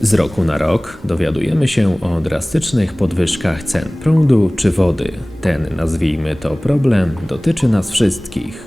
Z roku na rok dowiadujemy się o drastycznych podwyżkach cen prądu czy wody. Ten, nazwijmy to problem, dotyczy nas wszystkich.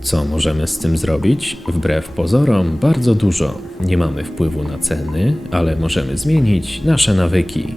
Co możemy z tym zrobić? Wbrew pozorom, bardzo dużo. Nie mamy wpływu na ceny, ale możemy zmienić nasze nawyki.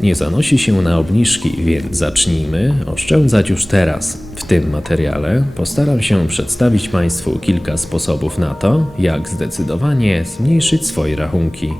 Nie zanosi się na obniżki, więc zacznijmy oszczędzać już teraz. W tym materiale postaram się przedstawić Państwu kilka sposobów na to, jak zdecydowanie zmniejszyć swoje rachunki.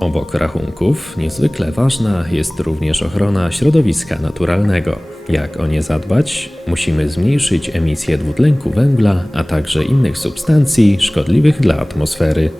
Obok rachunków niezwykle ważna jest również ochrona środowiska naturalnego. Jak o nie zadbać? Musimy zmniejszyć emisję dwutlenku węgla, a także innych substancji szkodliwych dla atmosfery.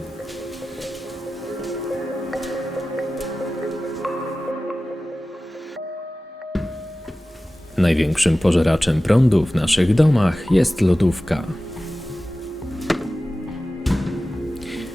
Największym pożeraczem prądu w naszych domach jest lodówka.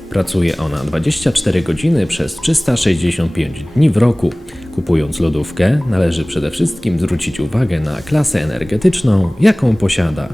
Pracuje ona 24 godziny przez 365 dni w roku. Kupując lodówkę, należy przede wszystkim zwrócić uwagę na klasę energetyczną, jaką posiada.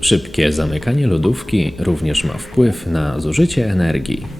Szybkie zamykanie lodówki również ma wpływ na zużycie energii.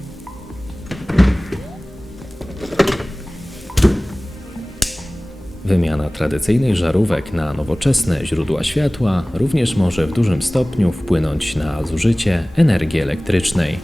Wymiana tradycyjnych żarówek na nowoczesne źródła światła również może w dużym stopniu wpłynąć na zużycie energii elektrycznej.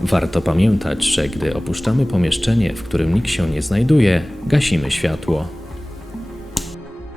Warto pamiętać, że gdy opuszczamy pomieszczenie, w którym nikt się nie znajduje, gasimy światło.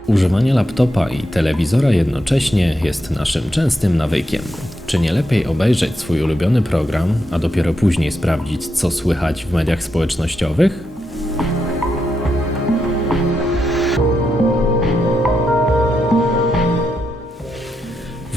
Używanie laptopa i telewizora jednocześnie jest naszym częstym nawykiem. Czy nie lepiej obejrzeć swój ulubiony program, a dopiero później sprawdzić, co słychać w mediach społecznościowych?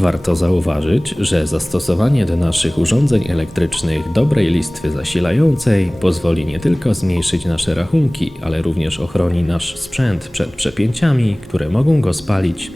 Warto zauważyć, że zastosowanie do naszych urządzeń elektrycznych dobrej listwy zasilającej pozwoli nie tylko zmniejszyć nasze rachunki, ale również ochroni nasz sprzęt przed przepięciami, które mogą go spalić.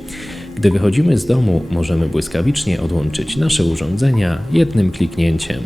Gdy wychodzimy z domu, możemy błyskawicznie odłączyć nasze urządzenia jednym kliknięciem.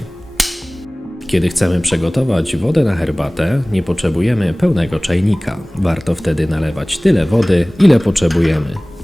Kiedy chcemy przygotować wodę na herbatę, nie potrzebujemy pełnego czajnika. Warto wtedy nalewać tyle wody, ile potrzebujemy.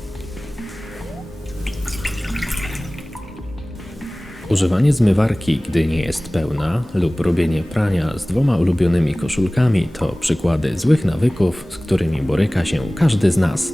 Używanie zmywarki, gdy nie jest pełna, lub robienie prania z dwoma ulubionymi koszulkami to przykłady złych nawyków, z którymi boryka się każdy z nas.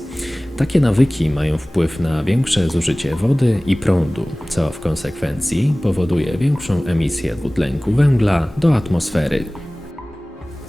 Takie nawyki mają wpływ na większe zużycie wody i prądu, co w konsekwencji powoduje większą emisję dwutlenku węgla do atmosfery.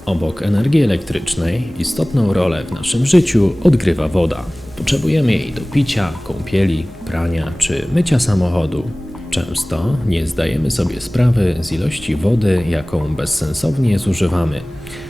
Obok energii elektrycznej istotną rolę w naszym życiu odgrywa woda. Potrzebujemy jej do picia, kąpieli, prania czy mycia samochodu. Często nie zdajemy sobie sprawy z ilości wody, jaką bezsensownie zużywamy.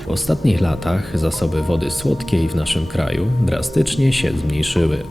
W ostatnich latach zasoby wody słodkiej w naszym kraju drastycznie się zmniejszyły.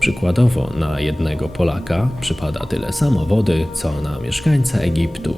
Przykładowo na jednego Polaka przypada tyle samo wody, co na mieszkańca Egiptu.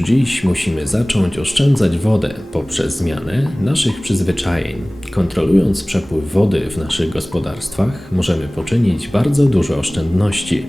Już dziś musimy zacząć oszczędzać wodę poprzez zmianę naszych przyzwyczajeń. Kontrolując przepływ wody w naszych gospodarstwach, możemy poczynić bardzo dużo oszczędności.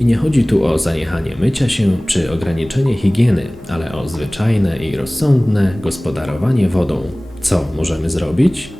I nie chodzi tu o zaniechanie mycia się czy ograniczenie higieny, ale o zwyczajne i rozsądne gospodarowanie wodą. Co możemy zrobić?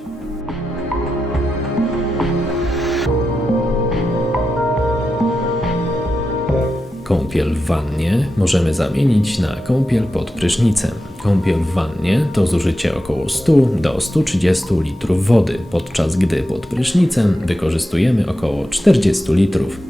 Kąpiel w wannie możemy zamienić na kąpiel pod prysznicem. Kąpiel w wannie to zużycie około 100 do 130 litrów wody, podczas gdy pod prysznicem wykorzystujemy około 40 litrów.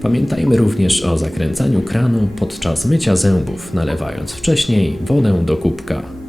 Pamiętajmy również o zakręcaniu kranu podczas mycia zębów, nalewając wcześniej wodę do kubka.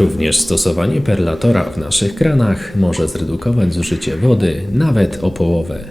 Również stosowanie perlatora w naszych kranach może zredukować zużycie wody nawet o połowę.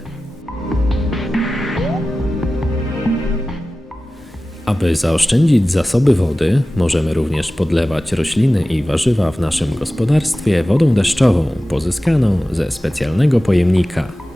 Aby zaoszczędzić zasoby wody, możemy również podlewać rośliny i warzywa w naszym gospodarstwie wodą deszczową, pozyskaną ze specjalnego pojemnika.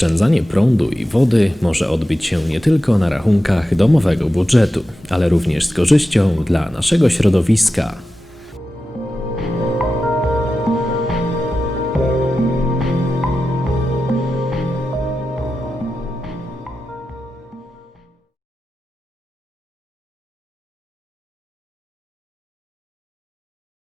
Oszczędzanie prądu i wody może odbyć się nie tylko na rachunkach domowego budżetu, ale również z korzyścią dla naszego środowiska.